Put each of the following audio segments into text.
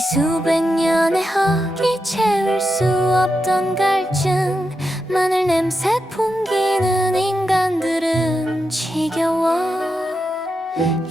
이 수백 년의 허기 채울 수 없던 갈증 마늘 냄새 풍기는 인간들은 지겨워.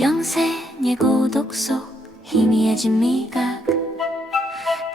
영생의 고독 속 희미해진 미각.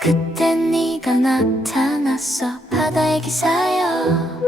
그땐 네가 나타났어 바다의 기사여.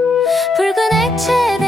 붉은 액체 대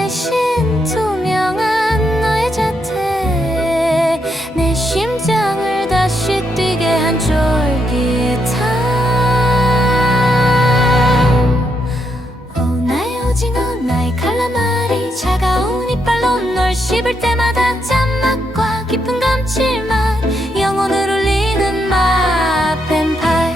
나의 칼라마리 차가운 이빨로 널 씹을 때마다 짠맛과 깊은 감칠맛 영혼을 울리는 맛 뱀파이.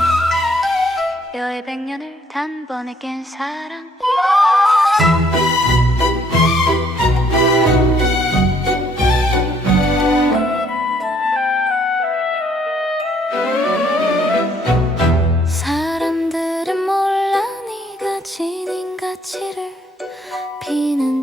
뼈의 백년을 단번에 깬 사랑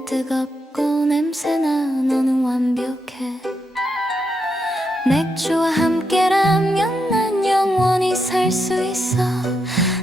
뜨겁고 냄새나 너는 완벽해. 맥주와 함께라면 난 영원히 살 수 있어.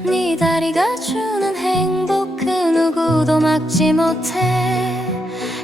네 다리가 주는 행복 그 누구도 막지 못해.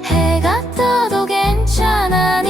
해가 떠도 괜찮아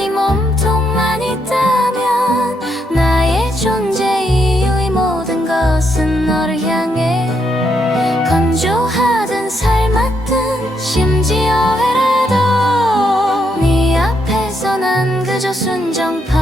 난 그저 순정파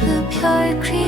흡혈 크림.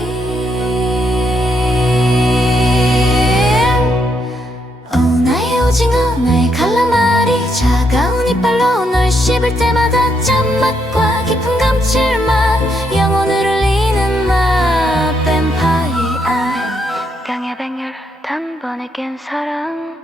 오 나의 오징어 나의 칼라마리. 차가운 이빨로 널 씹을 때마다 짠맛과 깊은 감칠맛. 영혼을 울리는 맛. 뱀파이 아 강의 백열 단번에 깬 사랑.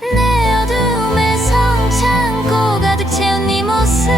내 어둠에 성창고 가득 채운 네 모습